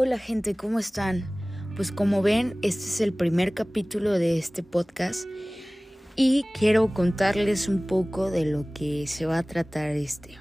Hola gente, ¿cómo están? Pues como ven, este es el primer capítulo de este podcast y quiero contarles un poco de lo que se va a tratar este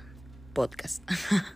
podcast.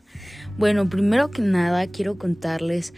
bueno, primero que nada quiero contarles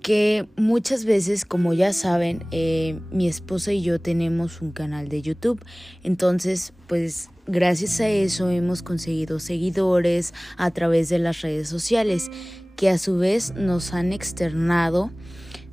que muchas veces, como ya saben, eh, mi esposa y yo tenemos un canal de YouTube. Entonces, pues gracias a eso hemos conseguido seguidores a través de las redes sociales que a su vez nos han externado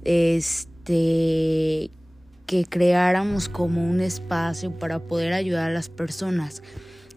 este que creáramos como un espacio para poder ayudar a las personas.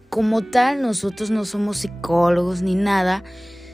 Como tal, nosotros no somos psicólogos ni nada,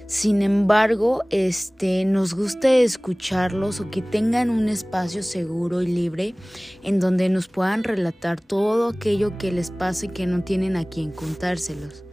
sin embargo, este nos gusta escucharlos o que tengan un espacio seguro y libre en donde nos puedan relatar todo aquello que les pasa y que no tienen a quien contárselos.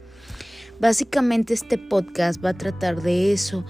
Básicamente este podcast va a tratar de eso,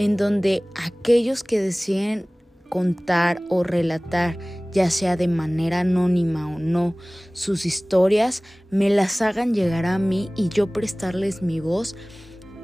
en donde aquellos que deseen contar o relatar, ya sea de manera anónima o no, sus historias, me las hagan llegar a mí y yo prestarles mi voz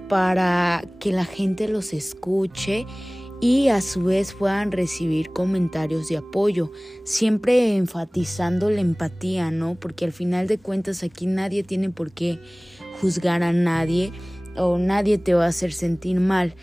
para que la gente los escuche y a su vez puedan recibir comentarios de apoyo, siempre enfatizando la empatía, ¿no? Porque al final de cuentas aquí nadie tiene por qué juzgar a nadie o nadie te va a hacer sentir mal.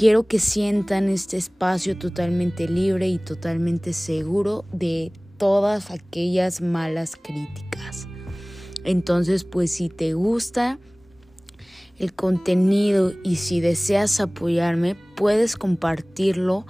Quiero que sientan este espacio totalmente libre y totalmente seguro de todas aquellas malas críticas. Entonces, pues si te gusta el contenido y si deseas apoyarme, puedes compartirlo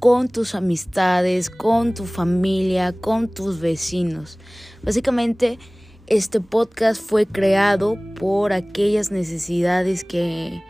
con tus amistades, con tu familia, con tus vecinos. Básicamente, este podcast fue creado por aquellas necesidades que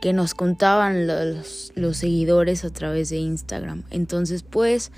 que nos contaban los, los seguidores a través de Instagram. Entonces, pues,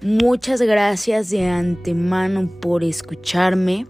muchas gracias de antemano por escucharme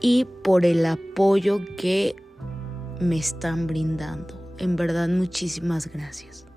y por el apoyo que me están brindando. En verdad, muchísimas gracias.